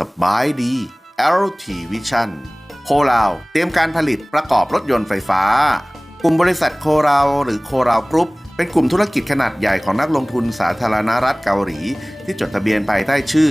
สบายดี LT Vision โคราวเตรียมการผลิตประกอบรถยนต์ไฟฟ้า กลุ่มบริษัทโคราวหรือโคราวกรุ๊ป เป็นกลุ่มธุรกิจขนาดใหญ่ของนักลงทุนสาธารณรัฐเกาหลี ที่จดทะเบียนภายใต้ชื่อ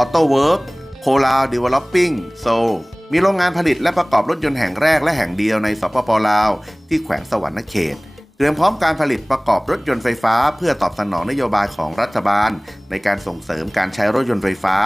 AutoWork c o r a l Developing Seoul มีโรงงานผลิตและประกอบรถยนต์แห่งแรกและแห่งเดียวในสปปลาว ที่แขวงสวรรณเขตเตรียมพร้อมการผลิตประกอบรถยนต์ไฟฟ้า เพื่อตอบสนองนโยบายของรัฐบาล ในการส่งเสริมการใช้รถยนต์ไฟฟ้า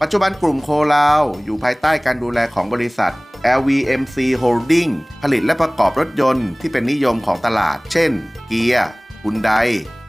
ปัจจุบันกลุ่มโคลาว อยู่ภายใต้การดูแลของบริษัท LVMC Holding ผลิตและประกอบรถยนต์ที่เป็นนิยมของตลาด เช่น เกียร์ฮุนได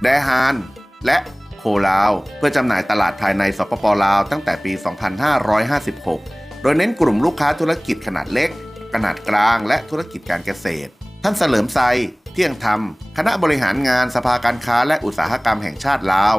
แดฮาน และโคลาว เพื่อจำหน่ายตลาดภายในสปปลาวตั้งแต่ปี 2556 โดยเน้นกลุ่มลูกค้าธุรกิจขนาดเล็ก ขนาดกลางและธุรกิจการเกษตร ท่านเสลิมไซเที่ยงธรรม คณะบริหารงานสภาการค้าและอุตสาหกรรมแห่งชาติลาว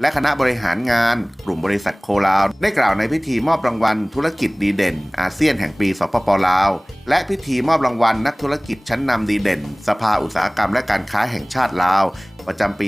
และคณะบริหารงาน กลุ่มบริษัทโคลาว ได้กล่าวในพิธีมอบรางวัลธุรกิจดีเด่น อาเซียนแห่งปีสปปลาว และพิธีมอบรางวัลนักธุรกิจชั้นนำดีเด่น สภาอุตสาหกรรมและการค้าแห่งชาติลาว ประจำปี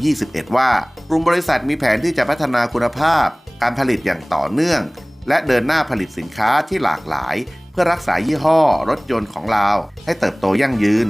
2021 ว่ากลุ่มบริษัทมีแผนที่จะพัฒนาคุณภาพ การผลิตอย่างต่อเนื่อง และเดินหน้าผลิตสินค้าที่หลากหลาย เพื่อรักษายี่ห้อ รถยนต์ของลาว ให้เติบโตยั่งยืน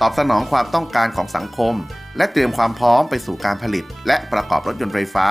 ตอบสนองความต้องการของสังคม และเตรียมความพร้อมไปสู่การผลิต และประกอบรถยนต์ไฟฟ้า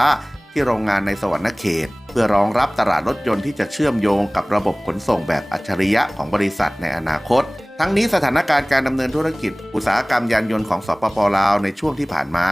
ที่โรงงานในสวรรณเขต เพื่อรองรับตลาดรถยนต์ที่จะเชื่อมโยงกับระบบขนส่งแบบอัจฉริยะของบริษัทในอนาคต ทั้งนี้สถานการณ์การดำเนินธุรกิจ อุตสาหกรรมยานยนต์ของสปปลาวในช่วงที่ผ่านมา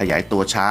ขยายตัวช้า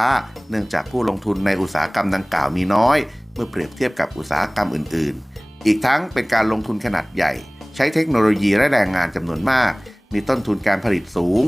เนื่องจากผู้ลงทุนในอุตสาหกรรมดังกล่าวมีน้อย เมื่อเปรียบเทียบกับอุตสาหกรรมอื่น ๆ อีกทั้งเป็นการลงทุนขนาดใหญ่ ใช้เทคโนโลยีและแรงงานจำนวนมาก มีต้นทุนการผลิตสูง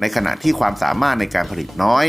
ในขณะที่ความสามารถในการผลิตน้อย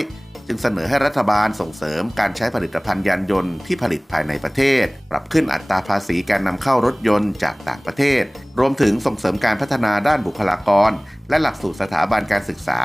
จึงเสนอให้รัฐบาลส่งเสริมการใช้ผลิตภัณฑ์ยานยนต์ที่ผลิตภายในประเทศ ปรับขึ้นอัตราภาษีการนำเข้ารถยนต์จากต่างประเทศ รวมถึงส่งเสริมการพัฒนาด้านบุคลากร และหลักสูตรสถาบันการศึกษา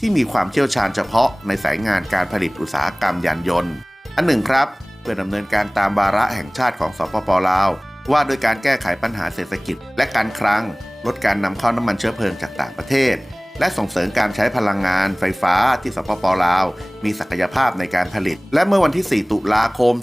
ที่มีความเชี่ยวชาญเฉพาะในสายงานการผลิตอุตสาหกรรมยานยนต์ อันหนึ่งครับ เพื่อดำเนินการตามวาระแห่งชาติของสปปลาว ว่าโดยการแก้ไขปัญหาเศรษฐกิจ และการคลังลดการนำเข้าน้ำมันเชื้อเพลิงจากต่างประเทศ และส่งเสริมการใช้พลังงานไฟฟ้าที่สปปลาว มีศักยภาพในการผลิต และเมื่อวันที่ 4 ตุลาคม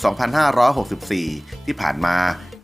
2564 ที่ผ่านมา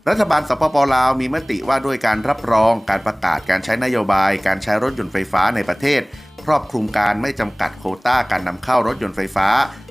รัฐบาลสปปลาวมีมติว่าด้วยการรับรองการประกาศการใช้นโยบาย การใช้รถยนต์ไฟฟ้าในประเทศ ครอบคลุมการไม่จำกัดโคต้าการนำเข้ารถยนต์ไฟฟ้า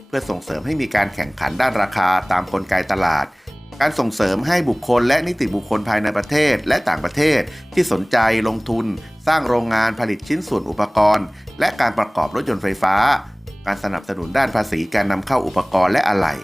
เพื่อส่งเสริมให้มีการแข่งขันด้านราคาตามกลไกตลาด การส่งเสริมให้บุคคลและนิติบุคคลภายในประเทศและต่างประเทศที่สนใจลงทุน สร้างโรงงานผลิตชิ้นส่วนอุปกรณ์ และการประกอบรถยนต์ไฟฟ้า การสนับสนุนด้านภาษีการนำเข้าอุปกรณ์และอะไหล่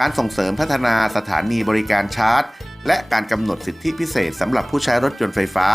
การส่งเสริมพัฒนาสถานีบริการชาร์จ และการกำหนดสิทธิพิเศษสำหรับผู้ใช้รถยนต์ไฟฟ้า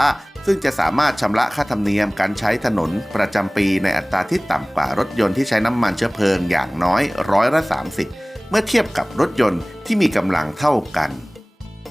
ซึ่งจะสามารถชำระค่าธรรมเนียมการใช้ถนนประจำปีในอัตราที่ต่ำกว่ารถยนต์ที่ใช้น้ำมันเชื้อเพลิงอย่างน้อยร้อยละ30 เมื่อเทียบกับรถยนต์ที่มีกำลังเท่ากัน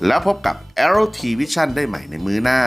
แล้วพบกับ Aero T Vision ได้ใหม่ในมื้อหน้า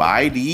บายดี